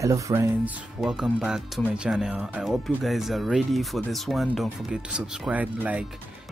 hello friends. Welcome back to my channel. I hope you guys are ready for this one. Don't forget to subscribe like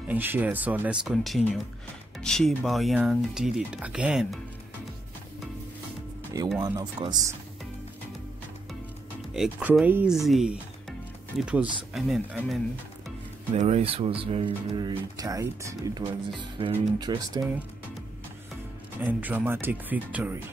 and share. So let's continue. Chi baoyang did it again. A one of course. A crazy. It was i mean i mean the race was very very tight. It was very interesting and dramatic victory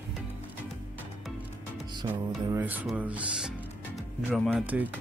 so the rest was dramatic.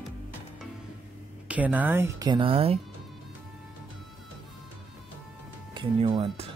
Can I? Can I? Can you what?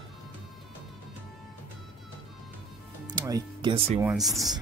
I guess he wants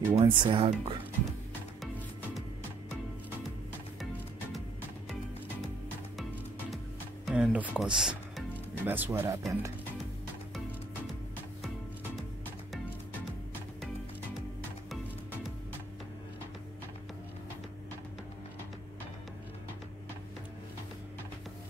he wants a hug. And of course, that's what happened.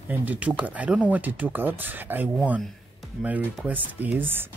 And he took out i don't know what he took out. I won. My request is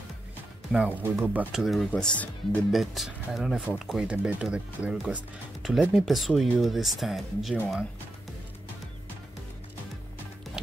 now we go back to the request the bet. I don't know if i would call it a bet or the, the request. To let me pursue you this time j1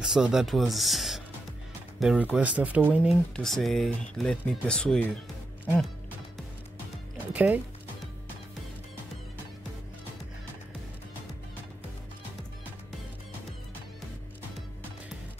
so that was the request after winning to say let me pursue you. Mm. okay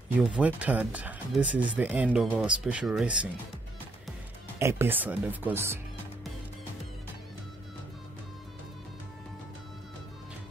You've worked hard. This is the end of our special racing episode, of course.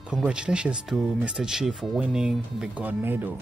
Congratulations to Mr. Chi for winning the gold medal.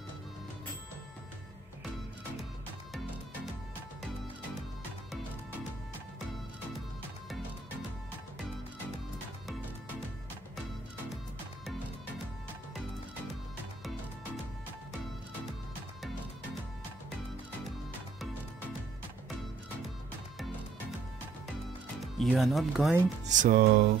You are not going so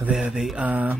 there they are.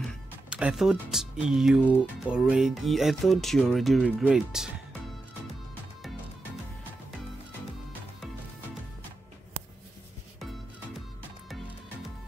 I thought you already i thought you already regret.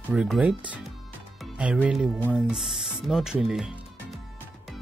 Regret? I really once not really.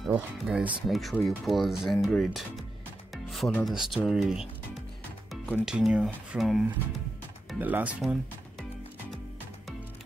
Oh guys make sure you pause and read. Follow the story. Continue from the last one?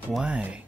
Why?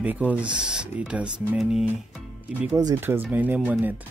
Because it has many because it was my name on it.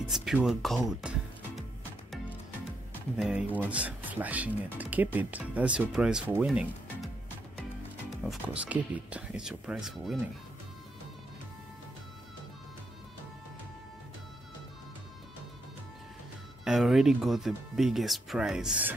It's pure gold. There he was flashing it. Keep it. That's your prize for winning. Of course keep it. It's your prize for winning I already got the biggest prize.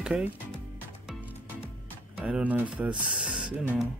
Okay. I don't know if that's, you know,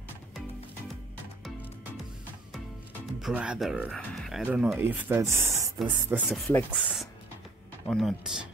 brother. I don't know if that's that's that's a flex or not.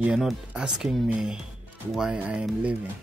You're not asking me why I am leaving.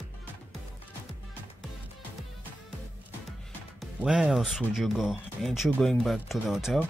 Where else would you go? Ain't you going back to the hotel?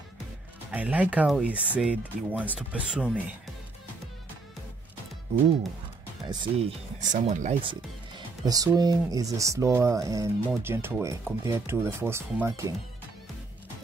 I like how he said he wants to pursue me. Ooh, I see. Someone likes it. Pursuing is a slower and more gentle way compared to the forceful marking.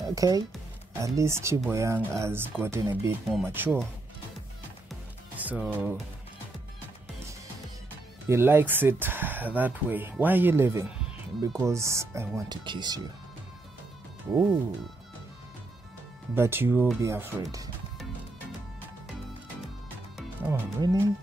Okay, at least Chiboyang has gotten a bit more mature. So he likes it that way. Why are you leaving? Because I want to kiss you. Ooh. But you will be afraid. Oh, really?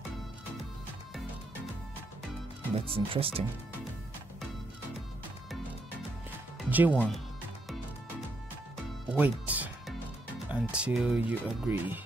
That's interesting. J1. Wait until you agree.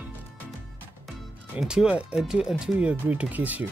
Until, until, until you agree to kiss you.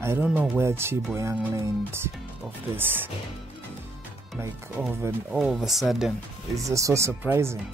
I don't know where Chiboyang learned of this. Like all of, an, all of a sudden, it's just so surprising.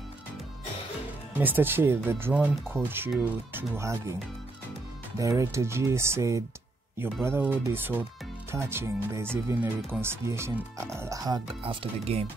Mr. Chi, the drone coach you to hugging. Director G said, Your brotherhood is so touching. There's even a reconciliation hug after the game.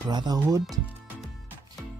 Brotherhood.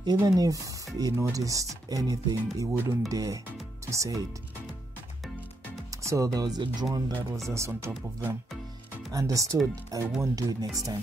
Even if he noticed anything, he wouldn't dare to say it. So there was a drone that was just on top of them. Understood, I won't do it next time.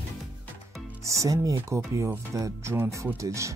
Send me a copy of the drone footage.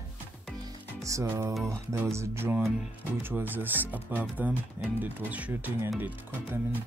So there was a drone which was just above them and it was shooting and it caught them in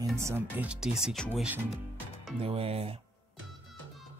in some HD situation. They were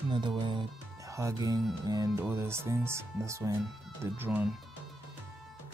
you know they were hugging and all those things. That's when the drone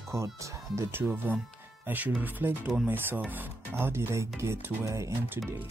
caught the two of them. I should reflect on myself. How did I get to where I am today?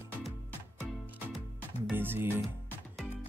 Busy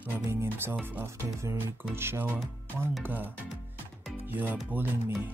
rubbing himself after a very good shower. Wanga, you are bullying me.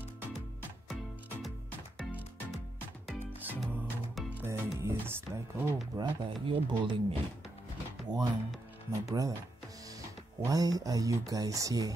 So there is like, oh brother, you're bullying me. Wang, my brother, why are you guys here?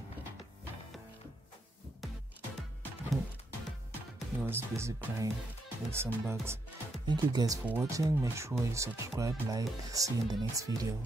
Was busy crying with some bugs. Thank you guys for watching. Make sure you subscribe, like, see you in the next video.